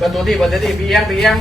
ประตูที่ประตูที่พี่ยังพี่ยัง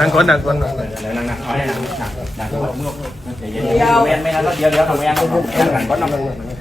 นั่งก่อนนั่งก่อนนั่งนั่งนั่งเอาให้นั่งนั่งนั่งนั่งมือใจเย็นเดียวไม่งั้นเดี๋ยวเดี๋ยวทำไมยังนั่งนั่งก่อนนั่ง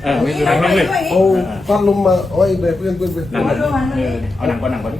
เออไม่ไม่ไม่ไม่โอ้ฟันลมมาโอ้ยเบรเพื่อนเพื่อนเพื่อนนั่งเออเอานั่งก่อนนั่งก่อน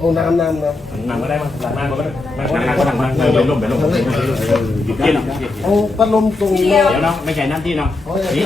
โอ้น้ำน้ำน้นั่งก็ได้มั้งนั่งก็ได้นั่งนั่งก็นั่งนั่งเออเป็นลมเป็นลมหยุดเย็นำโอ้ฟันลมตรงนี้เดี๋ยวน้องไม่ใช่น้ำที่น้องนี่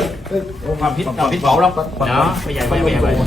ความพิษความพิษเบาแล้วเนาะไม่ใหญ่ไม่ใหญ่ไม่ใหญ่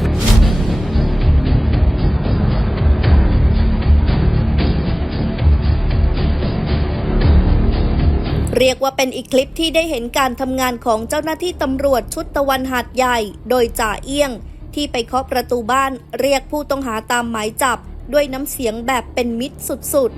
เรียกว่าเป็นอีกคลิปที่ได้เห็นการทำงานของเจ้าหน้าที่ตำรวจชุดตะวันหาดใหญ่ โดยจ่าเอี้ยง ที่ไปเคาะประตูบ้านเรียกผู้ต้องหาตามหมายจับ ด้วยน้ำเสียงแบบเป็นมิตรสุดๆ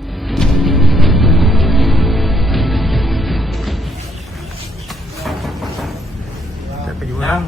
ไปอยู่นั่ง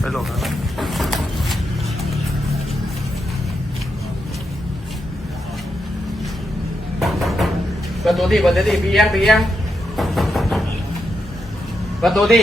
ไปหลบนะประตูที่ประตูที่พี่ยังพี่ยังประตูที่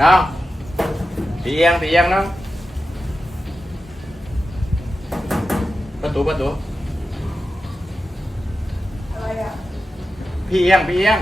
น้องพี่ยังพี่ยังน้อง ประตูประตูพี่ยังพี่ยัง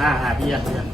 อ่าหาพี่ยังพี่ยัง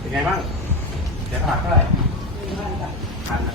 เป็นไงบ้างเสียผักเท่าไหร่พันนะ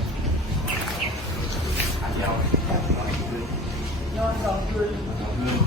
พันเดียวนอนคืนนอนสองคืนสองคืน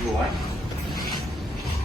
อยู่ไหม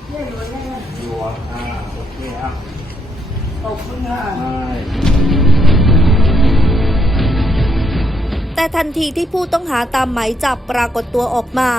เนี่ยอยู่เนี่ยอยู่อะอ่าโอเคอะขอบคุณค่ะ แต่ทันทีที่ผู้ต้องหาตามหมายจับปรากฏตัวออกมา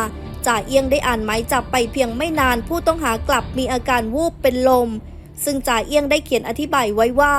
จ่าเอียงได้อ่านหมายจับไปเพียงไม่นานผู้ต้องหากลับมีอาการวูบเป็นลม ซึ่งจ่าเอียงได้เขียนอธิบายไว้ว่า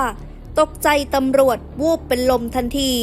ตกใจตำรวจวูบเป็นลมทันที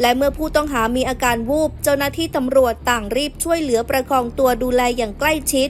และเมื่อผู้ต้องหามีอาการวูบเจ้าหน้าที่ตำรวจต่างรีบช่วยเหลือประคองตัวดูแลอย่างใกล้ชิด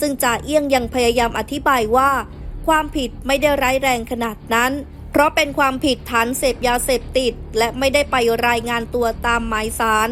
ซึ่งจ่าเอี้ยงยังพยายามอธิบายว่า ความผิดไม่ได้ร้ายแรงขนาดนั้น เพราะเป็นความผิดฐานเสพยาเสพติด และไม่ได้ไปรายงานตัวตามหมายสาร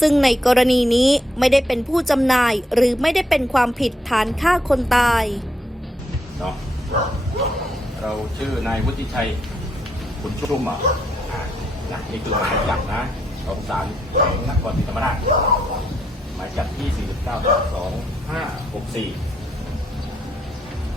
ซึ่งในกรณีนี้ไม่ได้เป็นผู้จำหน่าย หรือไม่ได้เป็นความผิดฐานฆ่าคนตาย เนาะเราชื่อนายวุฒิชัยขุนชุ่มอะนะนี่คือหมายจับนะของศาลของนครศรีธรรมราชหมายจับที่ 49 2564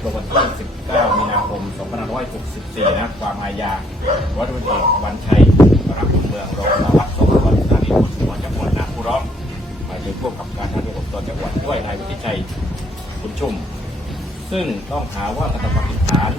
ลงวันที่ 19 มีนาคม 2564 นะความอาญาวัตถุเอกวันชัยรับเมืองรองสารวัตรสอบสวนสถานีตำรวจจังหวัดนะผู้ร้องมายถึงพวกกับการทางตำรวจตจังหวัดด้วยนายวุฒิชัยคุณชุ่ม ซึ่งต้องหาว่ากระทำความผิดฐาน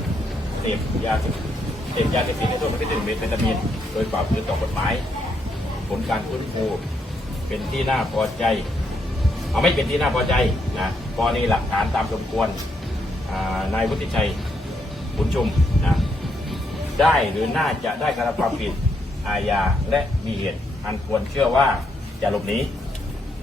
เสพยาเสพติดเสพยาเสพติดในตัวประเภทหนึ่งเมทแอมเฟตามีนโดยฝ่าฝืนต่อกฎหมาย ผลการฟื้นฟูเป็นที่น่าพอใจ เอาไม่เป็นที่น่าพอใจนะกรณีหลักฐานตามสมควร นายวุฒิชัยบุญชุมนะได้หรือน่าจะได้กระทำความผิดอาญาและมีเหตุอันควรเชื่อว่าจะหลบหนี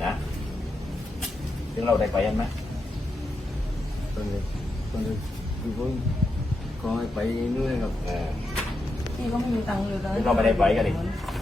นะซึ่งเราได้ไปยันไหมตอนนี้ตอนนี้คือผมก็ให้ไปนู่นนะครับเออ พี่ก็ไม่มีตังค์เลยตอนซึ่งเราไม่ได้ไปกันดิ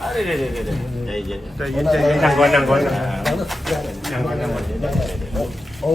อะเดี๋ยวเดี๋ยวเดี๋ยวเดี๋ยวใจเย็นใจเย็นใจเย็นนั่งก่อนนั่งก่อนอ่านั่งก่อนนั่งก่อนเดี๋ยวเดี๋ยวเดี๋ยวเดี๋ยวโอ้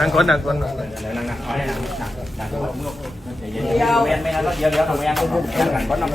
นั่งก่อนนั่งก่อนนั่งนั่งนั่งเอาให้นั่งนั่งนั่งก็มือใจเย็นไม่ไม่นั่งก็เดี๋ยวเดี๋ยวทำไมยังนั่งนั่งก่อนนั่ง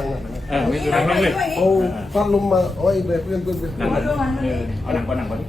เออไม่ไม่ไม่ไม่โอ้ฟันลมมาโอ้ยเบรเพื่อนเพื่อนเพื่อนนั่งนั่งเออเอานั่งก่อนนั่งก่อน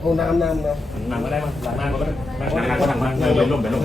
โอ้น้ำน้ำน้นั่งก็ได้มั้งนั่งก็ได้นั่งก็นั่งนั่งเออเป็น ไปลมเป็นลม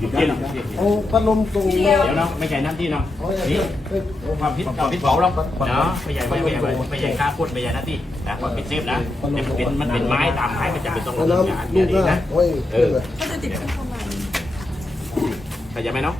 หยุดเย็นำโอ้ฟันลมตรงเดี๋ยวน้องไม่ใช่น้ำที่น้องนี่ความพิษความพิษเผาแล้วเนาะไม่ใหญ่ไม่ใหญ่ไม่ใหญ่ค่าพูดไม่ใหญ่นะที่นะความพิษเซฟนะมันเป็นมันเป็นไม้ตามไม้มันจะเป็นตรงนี้น้ำลูอย่ากงนี้หน้านะโอ้ยเพื่อเขาจะติดคุกประมาณเข้าใจไหมน้อง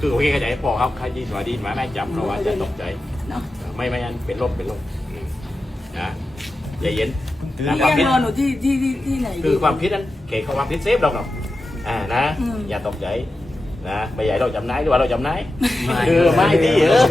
คือโอเคเข้าใจพอครับใครดีกว่าดีหมาไม่จำเราอาจจะตกใจ ไม่ไม่งั้นเป็นลมเป็นลมนะ ใจเย็นพี่นะความยังพิษนอนอยู่ที่ที่ที่ที่ไหนคือความพิษนั้นเขตของความพิษเซฟเราเนาะอ่านะอืมอย่าตกใจนะไม่ใหญ่เราจำนายหรือว่าเราจำนายคือไม่ดีเออ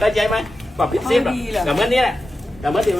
เข้าใจไหมความพิษเซฟอะแต่เหมือนนี้แหละแต่เหมือนที่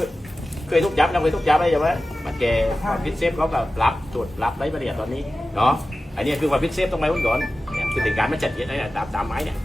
เคยทุกยับนะเคยทุกยับได้ใช่ไหมมันแกความพิษเซฟเขาก็รับตรวจรับได้ประเดี๋ยวตอนนี้เนาะอันนี้คือความพิษเซฟต้องไปไว้ก่อนเนี่ยคือติดการมันจัดเย็นนะตามตามไม้เนี่ย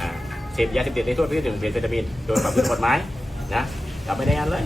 อ่าเสพยาเสพติดในโทษประเภทหนึ่งเป็นเฟตามีนโดยความผิดกฎหมายนะจับไม่ได้อันเลย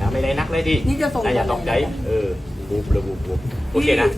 นะไม่ได้นักเลยดีนี่จะส่งนะอย่าตกใจเออบูบเลยบูบบูบโอเคนะ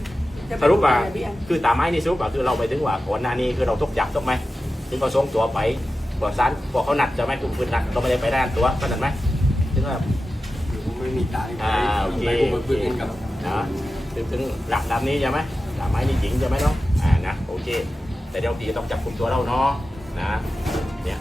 จะไปสรุปว่าไหนพี่แอนคือตามไม้นี่สรุปว่าคือเราไปถึงว่าก่อนหน้านี้คือเราตกจับต้องไหมถึงเขาส่งตัวไปบอสานบอกเขานัดจะไหมกลุ่มพื้นนัดเราไม่ได้ไปได้ตัวขนาดไหมถึงว่า ผมไม่มีตังค์อ่าโอเค ไปผมไปพูดกันกับนะถึงถึงหลักดำนี้ใช่ไหมตามไม้นี่จริงใช่ไหมเนาะอ่านะโอเค แต่เดี๋ยวตีต้องจับกลุ่มตัวเราเนาะนะเนี่ย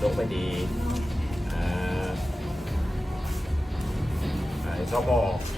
ส่งไปดี เอ่อสพ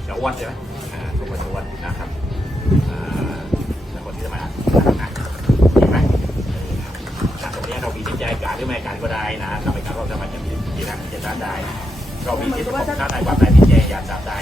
ชาววัดใช่ไหมอ่าสพชาววัดนะครับอ่าแล้วคนที่จะมาทำงานเห็นไหมเออนะตรงนี้เรามีที่ใจการหรือไม่การก็ได้นะทำให้การเราสามารถจะมีที่นั่งที่จะได้ เรามีที่จะบอกถ้าได้ความได้ที่แจอยากจับได้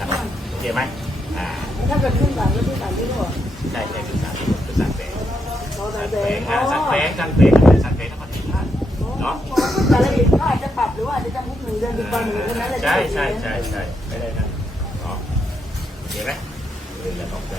นะครับโอเคไหมอ่าถ้าเกิดขึ้นศาลก็ขึ้นศาลที่นู่นใช่ใช่คือสารที่คือสารแฝงขอศาสาลรแดแฝงงอ๋อนะสารแฝงสารแฝงคือสารแฝงนครศรีธรรมราช เนาะแต่ละเอียดก็อาจจะปรับหรือว่าอาจจะจำคุกหนึ่งเดือนถึงวันหนึ่งเดือนนั้นแหละใช่ใช่ใช่ใช่ไม่ได้นะเนาะโอเคไหมเอออย่าตกใจ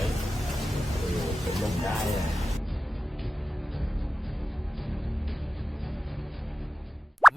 เออผมลงได้อะ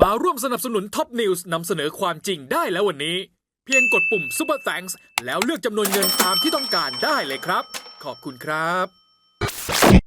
มาร่วมสนับสนุนท็อปนิวส์นำเสนอความจริงได้แล้ววันนี้ เพียงกดปุ่ม Super Thanks แล้วเลือกจำนวนเงินตามที่ต้องการได้เลยครับ ขอบคุณครับ